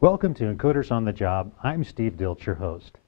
Welcome to Encoders on the Job. I'm Steve Dilch, your host.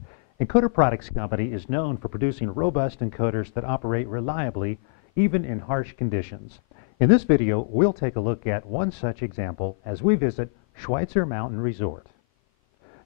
Encoder Products Company is known for producing robust encoders that operate reliably even in harsh conditions. In this video, we'll take a look at one such example as we visit Schweitzer Mountain Resort.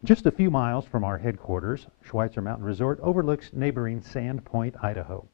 Just a few miles from our headquarters, Schweitzer Mountain Resort overlooks neighboring Sandpoint, Idaho.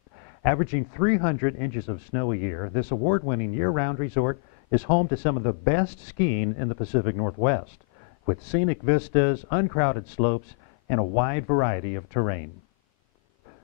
Averaging 300 inches of snow a year, this award-winning year-round resort is home to some of the best skiing in the Pacific Northwest, with scenic vistas, uncrowded slopes, and a wide variety of terrain.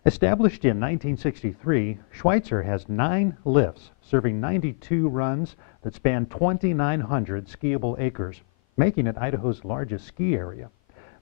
Established in 1963, Schweitzer has nine lifts serving 92 runs that span 2,900 skiable acres, making it Idaho's largest ski area.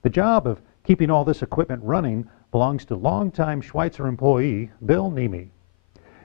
The job of keeping all this equipment running belongs to longtime Schweitzer employee Bill Nemi.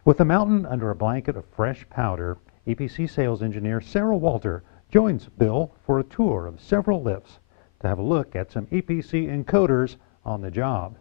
With the mountain under a blanket of fresh powder, EPC sales engineer Sarah Walter joins Bill for a tour of several lifts to have a look at some EPC encoders on the job.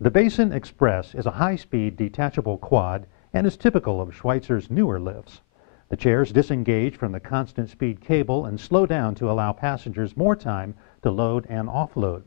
The Basin Express is a high-speed detachable quad and is typical of Schweitzer's newer lifts. The chairs disengage from the constant speed cable and slow down to allow passengers more time to load and offload.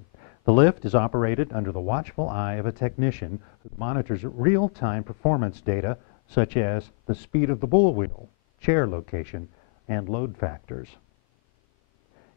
The lift is operated under the watchful eye of a technician who monitors real-time performance data such as the speed of the bull wheel, chair location, and load factors.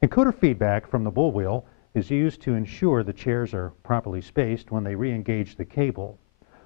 Encoder feedback from the bull wheel is used to ensure the chairs are properly spaced when they re-engage the cable.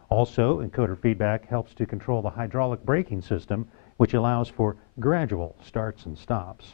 Also, encoder feedback helps to control the hydraulic braking system, which allows for gradual starts and stops.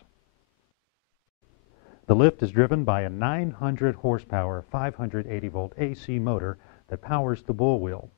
The lift is driven by a 900 horsepower 580 volt AC motor that powers the bull wheel.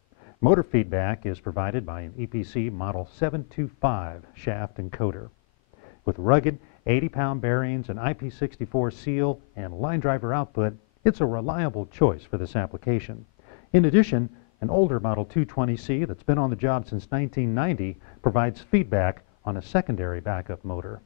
Motor feedback is provided by an EPC Model 725 shaft encoder. With rugged 80-pound bearings, an IP64 seal, and line driver output, it's a reliable choice for this application. In addition, an older Model 220C that's been on the job since 1990 provides feedback on a secondary backup motor.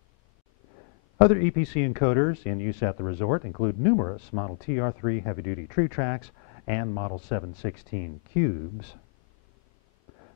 Other EPC encoders in use at the resort include numerous Model TR3 heavy-duty Tru-Tracs and Model 716 cubes.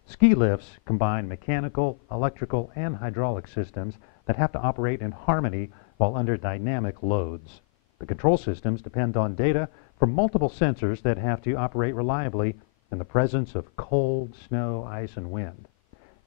Ski lifts combine mechanical, electrical, and hydraulic systems that have to operate in harmony while under dynamic loads. The control systems depend on data from multiple sensors that have to operate reliably in the presence of cold, snow, ice, and wind.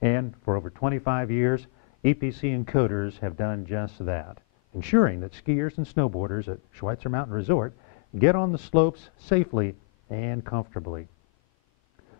And for over 25 years, EPC encoders have done just that, ensuring that skiers and snowboarders at Schweitzer Mountain Resort get on the slopes safely and comfortably.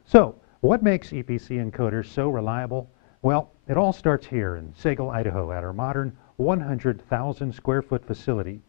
So, what makes EPC encoders so reliable? Well, it all starts here in Sagle, Idaho at our modern 100,000 square foot facility.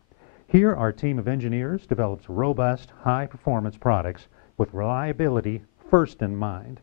Here our team of engineers develops robust, high performance products with reliability first in mind.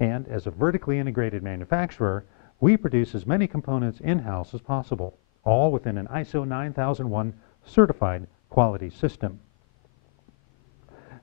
And as a vertically integrated manufacturer, we produce as many components in-house as possible, all within an ISO 9001 certified quality system.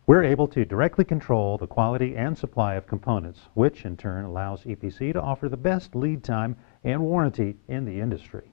We're able to directly control the quality and supply of components, which in turn allows EPC to offer the best lead time and warranty in the industry.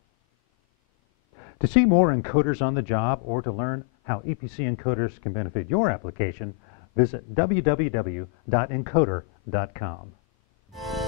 To see more encoders on the job or to learn how EPC encoders can benefit your application, visit www.encoder.com.